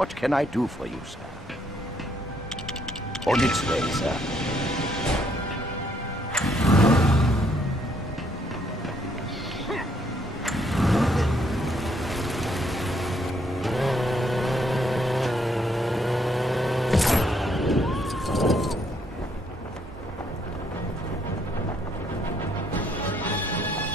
What can I do for you, sir? On its way, sir.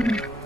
Mm-hmm.